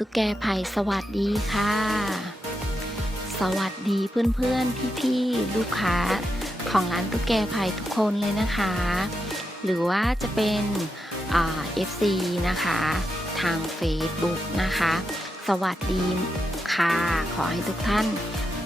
ตุ๊กแกไผ่สวัสดีค่ะ สวัสดีเพื่อนๆ พี่ๆ ลูกค้าของร้านตุ๊กแกไผ่ทุกคนเลยนะคะ หรือว่าจะเป็นเอ่า FC นะคะ ทาง Facebook นะคะ สวัสดีค่ะ ขอให้ทุกท่าน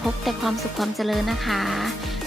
พบแต่ความสุขความเจริญนะคะ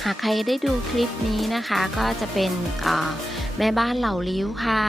หากใครได้ดูคลิปนี้นะคะ ก็จะเป็นอ่า แม่บ้านเหล่าลิ้วค่ะ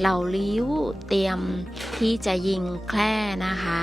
เหล่าลิ้วเตรียมที่จะยิงแคร่นะคะ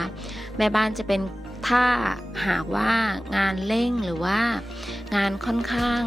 แม่บ้านจะเป็นถ้าหากว่างานเร่งหรือว่างานค่อนข้าง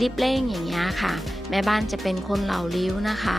รีบเร่งอย่างเงี้ยค่ะ แม่บ้านจะเป็นคนเหล่าลิ้วนะคะ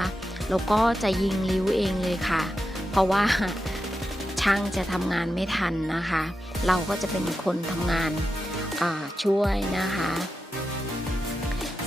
แล้วก็จะยิงลิ้วเองเลยค่ะ เพราะว่าช่างจะทำงานไม่ทันนะคะ เราก็จะเป็นคนทำงานช่วยนะคะ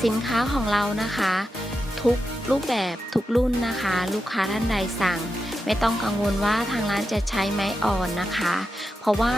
สินค้าของเรานะคะ ทุกรูปแบบทุกรุ่นนะคะ ลูกค้าท่านใดสั่ง ไม่ต้องกังวลว่าทางร้านจะใช้ไม้อ่อนนะคะ เพราะว่า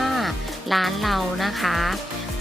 ร้านเรานะคะ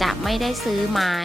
จะไม่ได้ซื้อไม้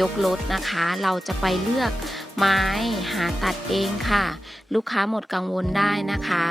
ยกรถนะคะ เราจะไปเลือกไม้หาตัดเองค่ะ ลูกค้าหมดกังวลได้นะคะ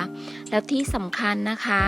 แล้วที่สำคัญนะคะ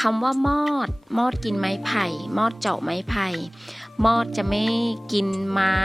คำว่ามอด มอดกินไม้ไผ่ มอดเจาะไม้ไผ่ มอดจะไม่กินไม้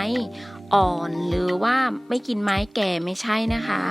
อ่อนหรือว่าไม่กินไม้แก่ไม่ใช่นะคะ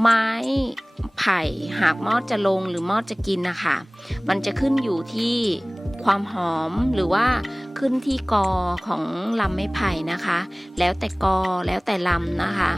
ไม้ไผ่หากมอดจะลงหรือมอดจะกินนะคะ มันจะขึ้นอยู่ที่ความหอมหรือว่า ขึ้นที่กอของลำไม้ไผ่นะคะ แล้วแต่กอแล้วแต่ลำนะคะ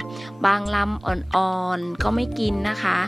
บางลำอ่อนๆก็ไม่กินนะคะ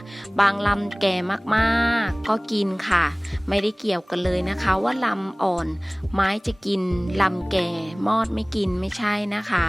บางลำแก่มากๆ ก็กินค่ะ ไม่ได้เกี่ยวกันเลยนะคะ ว่าลำอ่อน ไม้จะกินลำแก่มอดไม่กินไม่ใช่นะคะ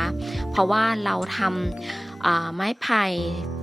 เพราะว่าเราทำไม้ไผ่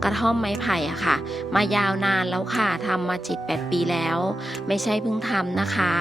กระท่อมไม้ไผ่อะค่ะ มายาวนานแล้วค่ะทำมาจิตแปดปีแล้ว ไม่ใช่เพิ่งทำนะคะ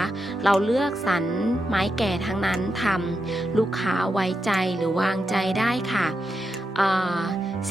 เราเลือกสรรไม้แก่ทั้งนั้นทำลูกค้าไว้ใจหรือวางใจได้ค่ะ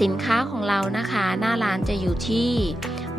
สินค้าของเรานะคะ หน้าร้านจะอยู่ที่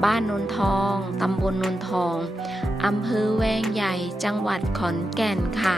บ้านนนทองตำบลนนทองอำเภอแวงใหญ่ จังหวัดขอนแก่นค่ะ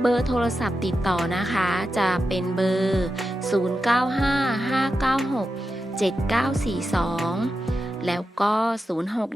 เบอร์โทรศัพท์ติดต่อนะคะ จะเป็นเบอร์ 0955967942 แล้วก็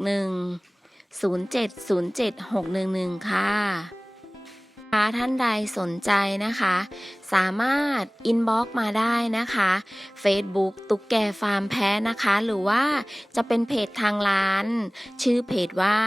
061 0707611 ค่ะ ท่านใดสนใจนะคะ สามารถอินบ็อกมาได้นะคะ Facebook ตุ๊กแกฟาร์มแพ้นะคะ หรือว่าจะเป็นเพจทางร้าน ชื่อเพจว่า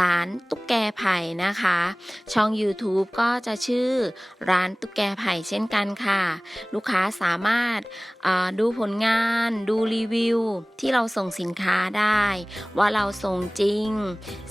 ร้านตุ๊กแกไผ่นะคะ ช่อง YouTube ก็จะชื่อร้านตุ๊กแกไผ่เช่นกันค่ะ ลูกค้าสามารถดูผลงานดูรีวิว ที่เราส่งสินค้าได้ ว่าเราส่งจริง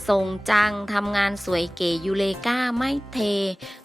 ส่งจังทำงานสวยเก๋ยูเลก้าไม่เท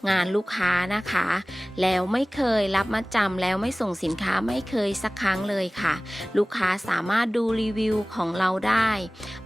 งานลูกค้านะคะ แล้วไม่ไม่เคยรับมาจำแล้วไม่ส่งสินค้าไม่เคยสักครั้งเลยค่ะ ลูกค้าสามารถดูรีวิวของเราได้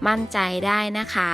มั่นใจได้นะคะ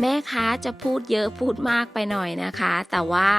แม่ค้าจะพูดเยอะพูดมากไปหน่อยนะคะ แต่ว่า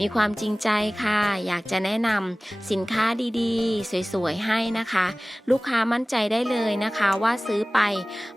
มีความจริงใจค่ะ อยากจะแนะนำสินค้าดีๆ สวยๆ ให้นะคะ ลูกค้ามั่นใจได้เลยนะคะว่าซื้อไป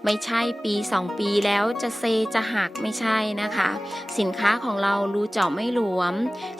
ไม่ใช่ปี 2 ปีแล้วจะเซจะหักไม่ใช่นะคะ สินค้าของเรารูเจาะไม่หลวม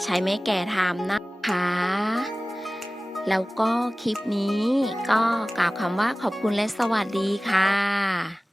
ใช้ไม่แก่ทำ นะคะ แล้วก็คลิปนี้ก็กล่าวคำว่าขอบคุณและสวัสดีค่ะ